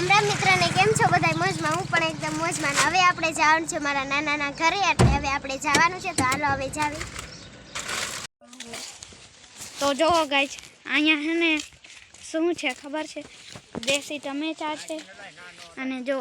રામ રામ મિત્રને કેમ છો બધા મોજમાં? હું પણ એકદમ મોજમાં. હવે આપણે જવાનું છે મારા નાનાના ઘરે, એટલે હવે આપણે જવાનું છે. તો હાલો હવે જાવી. તો જોવો ગાઈસ, અહીંયા છે ને શું છે ખબર છે? દેશી ટમેટા છે અને જો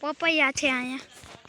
પપૈયા છે અહીંયા.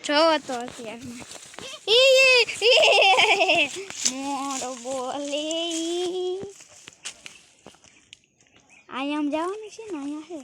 જોવો તો અત્યારમાં મોડો બોલે અહીંયા જવાનું છે ને, અહીંયા છે.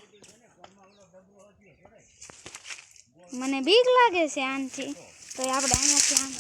મને બીક લાગે છે આનથી. તો આપણે અહીંયાથી આમ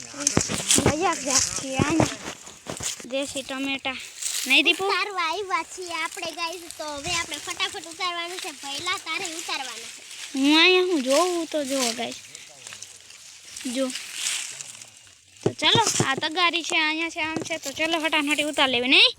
મજાક જાક છીએ અહીંયા દેશી ટમેટા. નહીં દીપુ? ઉતારવા આવ્યા છીએ આપણે ગાઈસ તો હવે આપણે ફટાફટ ઉતારવાનું છે. પહેલા તારે ઉતારવાનું છે. હું અહીંયા હું જોઉં તો જોવો ગાઈસ. જો તો ચલો આ તગારી છે અહીંયા છે આમ છે. તો ચલો ફટાફટી ઉતાર લેવી નહીં?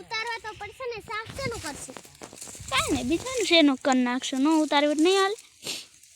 ઉતારવા તો પડશે ને સાફ શેનું કરશું? કાંઈ નહીં બીજાનું શેનું કરી નાખશું. ન ઉતાર્યું તો નહીં હાલે.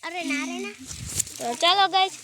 અરે ના રે ના. તો ચાલો ગાઈસ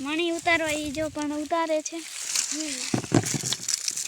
મણી ઉતારો એ જો પણ ઉતારે છે.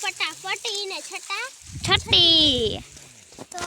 ફટાફટ ઈને છટા. છટી તો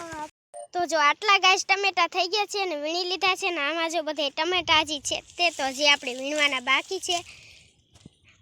તો જો આટલા ગાઈસ ટમેટા થઈ ગયા છે ને વીણી લીધા છે ને આમાં જો બધે ટમેટા હજી છે તે તો જે આપણે વીણવાના બાકી છે.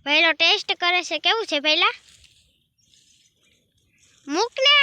ભાઈલો ટેસ્ટ કરે છે કેવું છે ભાઈલા? મૂક ને.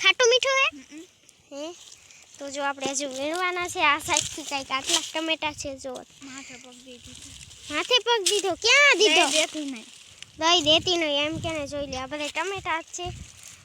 ખાટું મીઠું હે? હે? તો જો આપણે હજુ વીણવાના છે. આ સાઈડથી કંઈક આટલા ટમેટા છે જો. માથે પગ દીધો. માથે પગ દીધો? ક્યાં દીધો? દેતી નહીં. દઈ દેતી નહીં. એમ કેને જોઈ લે આપણે ટમેટા છે.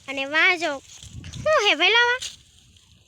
અને વાં જો શું હે પેલા વાં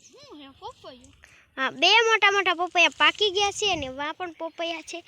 શું હે પપૈયું? હા બે મોટા મોટા પપૈયા પાકી ગયા છે અને વા પણ પપૈયા છે.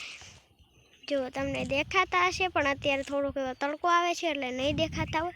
જો તમને દેખાતા હશે પણ અત્યારે થોડોક એવો તડકો આવે છે એટલે નહીં દેખાતા હોય.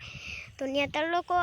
તો ત્યાં લોકો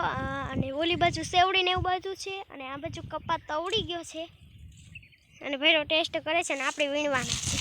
અને ઓલી બાજુ સેવડીને એવું બાજુ છે, અને આ બાજુ કપા તવડી ગયો છે. અને ભેરો ટેસ્ટ કરે છે ને આપણે વીણવાના છે.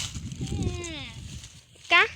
કા?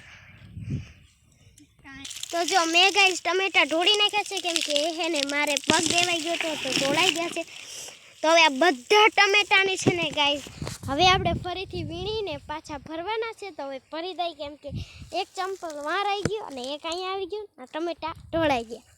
તો જો મેં ગાઈસ ટમેટા ઢોળી નાખ્યા છે, કેમ કે હે ને મારે પગ દેવાઈ ગયો તો તો ઢોળાઈ ગયા છે. તો હવે આ બધા ટમેટાની છે ને ગાઈસ, હવે આપણે ફરીથી વીણીને પાછા ભરવાના છે. તો હવે ભરી દઈ, કેમ કે એક ચંપલ વાં રહી ગયો અને એક અહીંયા આવી ગયું, આ ટમેટા ઢોળાઈ ગયા.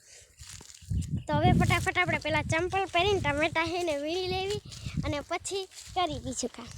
તો હવે ફટાફટ આપણે પહેલાં ચંપલ પહેરીને ટમેટા હે ને વીણી લેવી અને પછી કરી બીજું કામ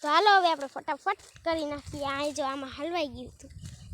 તો હાલો હવે આપણે ફટાફટ કરી નાખીએ. આ જો આમાં હલવાઈ ગયું હતું.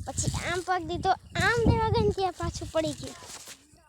પછી આમ પગ દીધો. આમ દેવા ત્યાં પાછું પડી ગયું.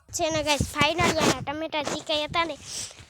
છે ને ગાઈસ ફાઇનલી આના ટમેટા જે કંઈ હતા ને,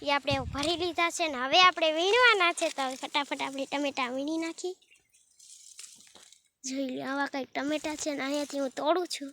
એ આપણે ભરી લીધા છે ને હવે આપણે વીણવાના છે. તો હવે ફટાફટ આપણે ટમેટા વીણી નાખી જોઈ લે આવા કંઈક ટમેટા છે ને અહીંયાથી હું તોડું છું.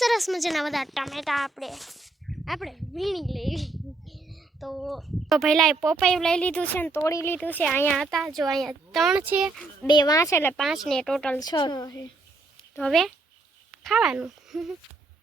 સરસ મજાના બધા ટમેટા આપણે આપણે વીણી લેવી. તો તો પહેલાં એ પોપાયું લઈ લીધું છે ને તોડી લીધું છે. અહીંયા હતા જો અહીંયા ત્રણ છે બે વાંચ એટલે પાંચ ને ટોટલ છ. તો હવે ખાવાનું.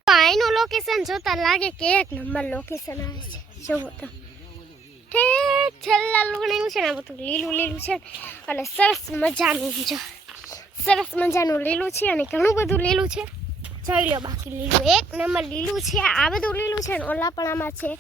તો અહીંનું લોકેશન જોતા લાગે કે એક નંબર લોકેશન આવે છે. જોવો તો. ઠેક છેલ્લા લુગડાનું છે ને આ બધું લીલું લીલું છે અને સરસ મજાનું જો સરસ મજાનું લીલું છે અને ઘણું બધું લીલું છે. જોઈ લો બાકી લીલું. એક નંબર લીલું છે. આ બધું લીલું છે ને ઓલા પણ આમાં છે.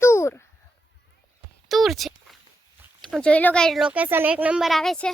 તૂર. તૂર છે. જોઈ લો ગાઈ લોકેશન એક નંબર આવે છે.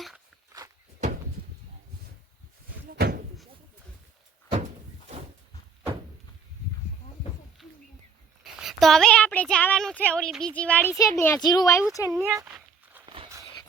તો હવે આપણે જવાનું છે ઓલી બીજી વાડી છે. ત્યાં જીરું આવ્યું છે ત્યાં.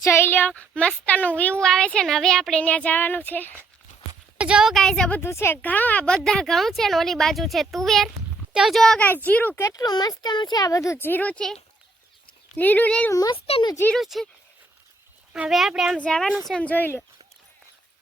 જોઈ લો, મસ્તનું વ્યૂ આવે છે ને. હવે આપણે ત્યાં જવાનું છે. જો ગાઈસ આ બધું છે ઘઉં, આ બધા ઘઉં છે ને ઓલી બાજુ છે તુવેર. તો જો ગાઈસ જીરું કેટલું મસ્તનું છે, આ બધું જીરું છે. લીલું લીલું મસ્તનું જીરું છે. હવે આપણે આમ જવાનું છે આમ જોઈ લો.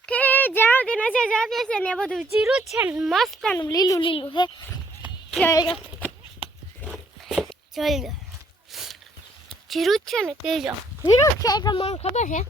કે જાવ તે નજર જાતી છે ને બધું જીરું છે ને મસ્તનું, લીલું લીલું છે જોઈ લો. જોઈ લો. જીરું છે ને તે જો. જીરું છે એટલે મને ખબર છે.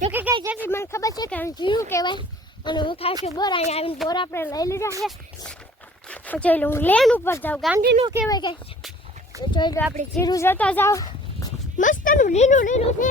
જો કે કઈ જતી મને ખબર છે કે આને જીરું કહેવાય. અને હું થાય છે બોર અહીંયા આવીને બોર આપણે લઈ લીધા છે. જોઈ લો, હું લેન ઉપર જાઉં. ગાંધીનું કહેવાય કે જોઈ લો, આપણે જીરું જતા જાઓ. મસ્તનું, લીલું લીલું છે.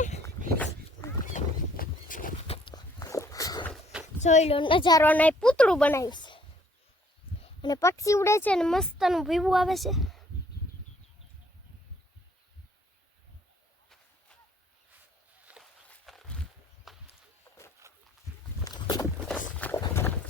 જોઈ લો, નજારો અને પૂતળું બનાવ્યું છે. અને પક્ષી ઉડે છે અને મસ્તનું ભીવું આવે છે.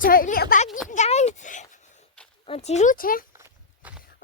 જોઈ બાકી ગાય જીરું છે.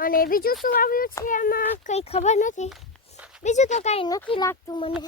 અને બીજું શું આવ્યું છે આમાં? કંઈ ખબર નથી. બીજું તો કાંઈ નથી લાગતું મને.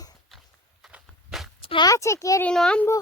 આ છે કેરીનો આંબો.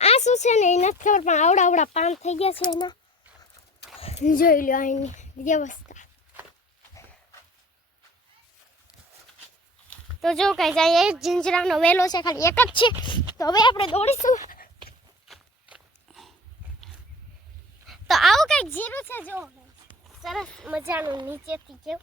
આ શું છે ને એ નથી ખબર, પણ આવડા આવડા પાન થઈ ગયા છે એના. જોઈ લો અહીંની વ્યવસ્થા. તો જો કઈ જાય એક જીંજરાનો વેલો છે, ખાલી એક જ છે. તો હવે આપણે દોડીશું તો આવું કંઈક જીરું છે, જો. સરસ મજાનું નીચેથી કેવું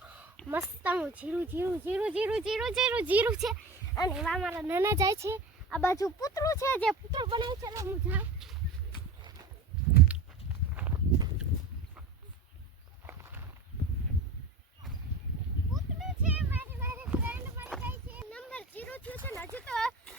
મસ્તનું જીરું જીરું જીરું જીરું જીરું જીરું જીરું છે. અને એવા મારા નાના જાય છે. આ બાજુ પુતળું છે, જે પુતળું બનાવ્યું છે હું જાઉં.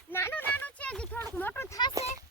નાનું નાનું છે, હજી થોડુંક મોટું થશે.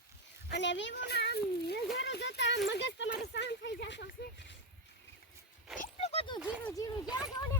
અને વિવોના આમ નજારો જોતા આમ મગજ તમારું શાંત થઈ જતો હશે. એટલું બધું જીરું જીરું જ્યાં જાઓ ને,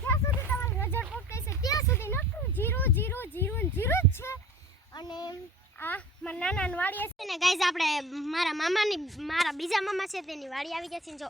ત્યાં સુધી તમારી નજર પકડે છે. ત્યાં સુધી નકરું જીરું જીરું જીરું જીરું જ છે. અને આ મારા નાના વાડી છે ને, ગાઈઝ, આપણે મારા મામાની, મારા બીજા મામા છે તેની વાડી આવી ગયા છે જો.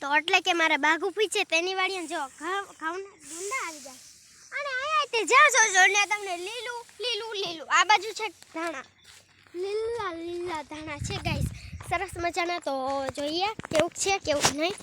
તો એટલે કે મારે ઊભી છે તેની વાડી જો ઘઉં ઘઉંના ડુંડા આવી જાય અને અહીંયા તે જ્યાં જોજો ને તમને લીલું લીલું લીલું. આ બાજુ છે ધાણા. લીલા લીલા ધાણા છે ગાઈસ સરસ મજાના તો જોઈએ કેવું છે, કેવું નહીં.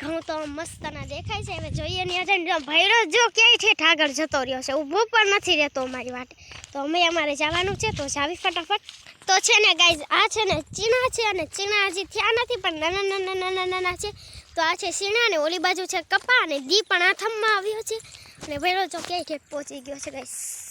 ઘઉં તો મસ્તના દેખાય છે. હવે જોઈએ ને અજન ભૈરો જો ક્યાંય ઠેઠ આગળ જતો રહ્યો છે. ઊભો પણ નથી રહેતો અમારી વાટે. તો અમે અમારે જવાનું છે, તો જાવી ફટાફટ. તો છે ને ગાઈઝ આ છે ને ચીણા છે અને ચીણા હજી થયા નથી, પણ નાના નાના નાના નાના છે. તો આ છે સીણા ને ઓલી બાજુ છે કપા અને દી પણ આથમમાં આવ્યો છે. અને ભૈરો જો ક્યાંય ઠેક પહોંચી ગયો છે ગાઈસ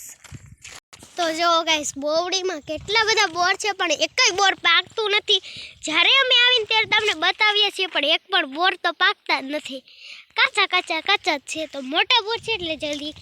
તો જો ગાઈસ બોવડીમાં કેટલા બધા બોર છે, પણ એકય બોર પાકતું નથી. જ્યારે અમે આવીને ત્યારે તમને બતાવીએ છીએ, પણ એક પણ બોર તો પાકતા જ નથી. કાચા કાચા કાચા જ છે, તો મોટા બોર છે એટલે જલ્દી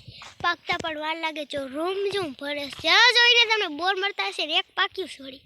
પાકતા પણ વાર લાગે. જો રૂમ ઝૂમ ભરે જ્યાં જોઈને તમને બોર મળતા હશે એક પાક્યું છોડી.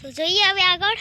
તો જોઈએ હવે આગળ.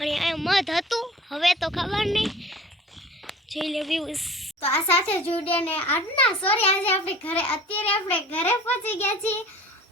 અને આ મધ હતું, હવે તો ખબર નહીં. જોઈ લે વ્યૂઝ તો આ સાથે જોડ્યાને આજના સોરી આજે આપણે ઘરે, અત્યારે આપણે ઘરે પહોંચી ગયા છીએ.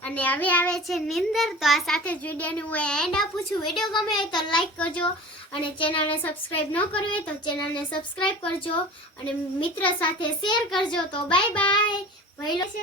અને હવે આવે છે નિંદર. તો આ સાથે જ વિડીયોને હું એન્ડ આપું છું. વીડિયો ગમે હોય તો લાઈક કરજો અને ચેનલને સબસ્ક્રાઇબ ન કરવી હોય તો ચેનલને સબસ્ક્રાઈબ કરજો અને મિત્ર સાથે શેર કરજો. તો બાય બાય પહેલો છે.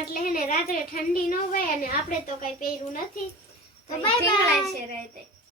એટલે એને રાત્રે ઠંડી ન હોય અને આપણે તો કઈ પહેર્યું નથી. તો બાય બાય